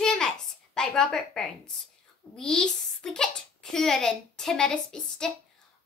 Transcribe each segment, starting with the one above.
Two Mice by Robert Burns. Wee Slicket, poor and timorous beastie.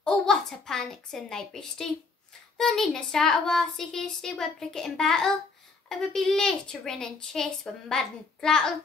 Oh, what a panic's in thy breastie. Thou needna start a wassy hasty with bricket in battle. I would be late to run and chase with mud and prattle.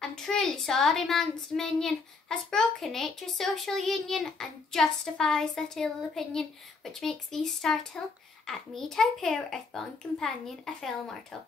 I'm truly sorry man's dominion has broken nature's social union and justifies that ill opinion which makes thee startle at me type here earthborn companion a fell mortal.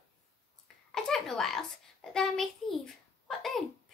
I don't know why else, but thou may thieve.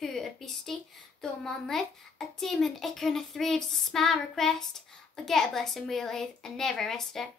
Then, poor beastie, though mon live, a demon ickern a thraves a small request, I'll get a blessing real and never missed it.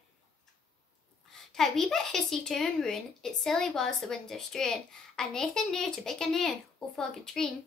Ty wee bit hissy to and ruin, it silly was the winter strain, and Nathan knew to big a noon, o fog and green.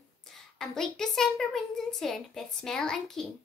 And bleak December winds and soon, both smell and keen.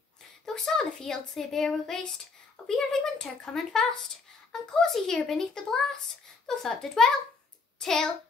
Though saw the fields they bare with waste, a weary winter coming fast, and cosy here beneath the blast, though thought did well, till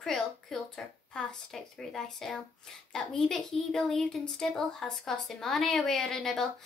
cruel coulter passed out through thy cell. That wee bit he believed in stibble has cost him money a wear a nibble,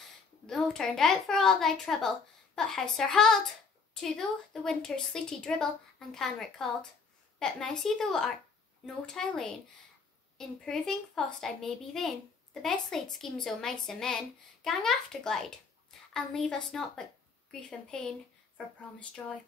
though turned out for all thy trouble. But how Sir Halt? To thou the winter's sleety dribble and Canrick called. But mousy thou art, no I lane, in proving fast I may be vain. The best laid schemes o' mice and men gang after glide, and leave us naught but grief and pain for promised joy.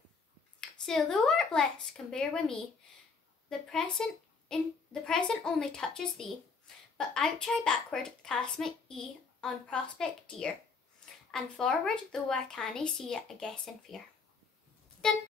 Still thou art blessed, can bear with me. The present in the present only touches thee, but out I backward cast my e on prospect dear, and forward though I cannae see it, I guess in fear.